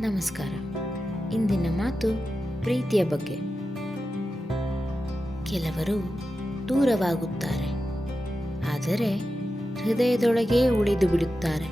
ನಮಸ್ಕಾರ. ಇಂದಿನ ಮಾತು ಪ್ರೀತಿಯ ಬಗ್ಗೆ. ಕೆಲವರು ದೂರವಾಗುತ್ತಾರೆ, ಆದರೆ ಹೃದಯದೊಳಗೇ ಉಳಿದು ಬಿಡುತ್ತಾರೆ.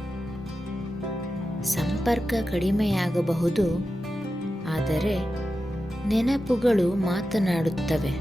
ಸಂಪರ್ಕ ಕಡಿಮೆಯಾಗಬಹುದು, ಆದರೆ ನೆನಪುಗಳು ಮಾತನಾಡುತ್ತವೆ.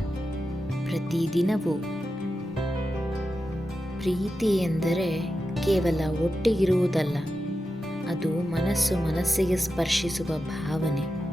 ಪ್ರತಿದಿನವೂ ಪ್ರೀತಿ ಎಂದರೆ ಕೇವಲ ಒಟ್ಟಿಗಿರುವುದಲ್ಲ. ಅದು ಮನಸ್ಸು ಮನಸ್ಸಿಗೆ ಸ್ಪರ್ಶಿಸುವ ಭಾವನೆ.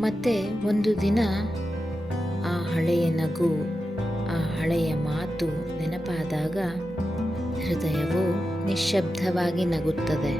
ಮತ್ತೆ ಒಂದು ದಿನ ಆ ಹಳೆಯ ನಗು, ಆ ಹಳೆಯ ಮಾತು ನೆನಪಾದಾಗ ಹೃದಯವು ನಿಶ್ಶಬ್ದವಾಗಿ ನಗುತ್ತದೆ.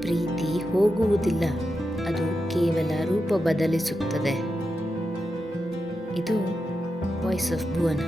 ಪ್ರೀತಿ ಹೋಗುವುದಿಲ್ಲ, ಅದು ಕೇವಲ ರೂಪ ಬದಲಿಸುತ್ತದೆ. ಇದು ವಾಯ್ಸ್ ಆಫ್ ಭುವನ